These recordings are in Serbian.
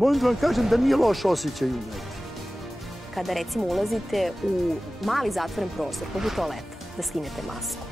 Molim da vam kažem da nije loš osjećaj umeti. Kada recimo ulazite u mali zatvoren prostor, poput toaleta, da skinete masku,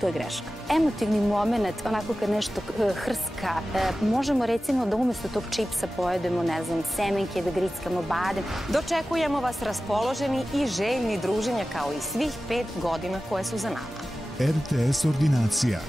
to je greška. Emotivni moment, onako kad nešto eh, hrska, eh, možemo recimo da umesto tog čipsa pojedemo, ne znam, semenke, da grickamo badem. Dočekujemo vas raspoloženi i željni druženja kao i svih pet godina koje su za nama. RTS Ordinacija.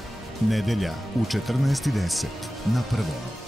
Nedelja u 14.10 na prvom.